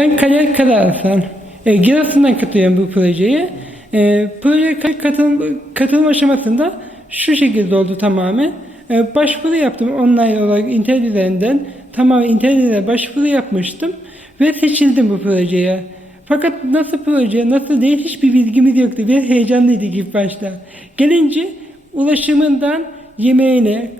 Ben Kader Karahasan. E, Giresun'dan katılıyorum bu projeye. E, projeye ka- katılım, aşamasında şu şekilde oldu tamamen. E, başvuru yaptım online olarak internet üzerinden. Tamamen internet başvuru yapmıştım. Ve seçildim bu projeye. Fakat nasıl proje, nasıl değil hiçbir bilgimiz yoktu ve heyecanlıydık ilk başta. Gelince ulaşımından yemeğine,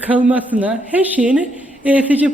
kalmasına, her şeyini ESC,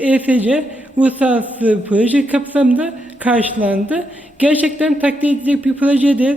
ESC uluslararası proje kapsamında karşılandı. Gerçekten takdir edilecek bir projedir.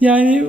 Yani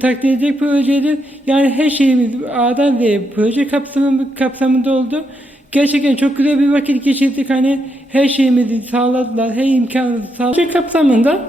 takdir edilecek projedir. Yani her şeyimiz A'dan Z'ye proje kapsamı, kapsamında oldu. Gerçekten çok güzel bir vakit geçirdik. Hani her şeyimizi sağladılar, her imkanımızı sağladılar. Proje kapsamında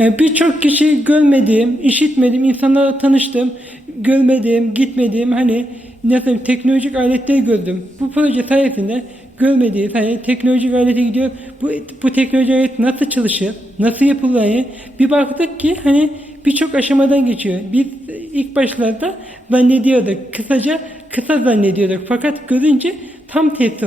e, Birçok kişi görmediğim, işitmediğim insanlarla tanıştım. Görmediğim, gitmediğim hani nasıl teknolojik aletleri gördüm. Bu proje sayesinde görmediğim hani teknolojik alete gidiyor. Bu, bu teknolojik alet nasıl çalışır, nasıl yapılır bir baktık ki hani birçok aşamadan geçiyor. Biz ilk başlarda zannediyorduk. Kısaca kısa zannediyorduk. Fakat görünce tam tersi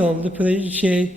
oldu proje şey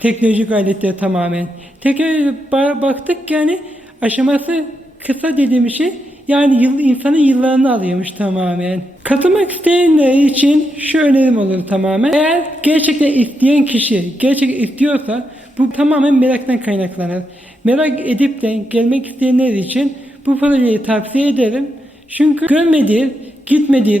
teknolojik aletler tamamen. Teknoloji ba- baktık yani aşaması kısa dediğim şey yani yıl, insanın yıllarını alıyormuş tamamen. Katılmak isteyenler için şu önerim olur tamamen. Eğer gerçekten isteyen kişi gerçekten istiyorsa bu tamamen meraktan kaynaklanır. Merak edip de gelmek isteyenler için bu projeyi tavsiye ederim. Çünkü görmediği, gitmediği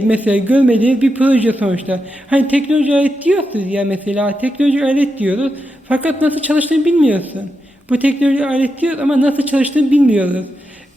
mesela görmediği bir proje sonuçta. Hani teknoloji alet diyorsunuz ya mesela teknoloji alet diyoruz. Fakat nasıl çalıştığını bilmiyorsun. Bu teknoloji alet diyoruz ama nasıl çalıştığını bilmiyoruz.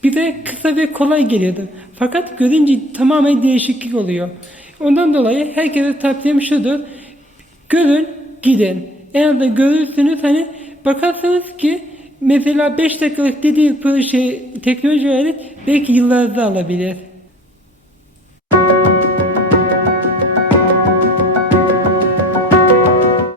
Bize kısa ve kolay geliyordu. Fakat görünce tamamen değişiklik oluyor. Ondan dolayı herkese tavsiyem şudur. Görün, gidin. Eğer de görürsünüz hani bakarsanız ki mesela 5 dakikalık dediği proje teknoloji alet belki yıllarda alabilir.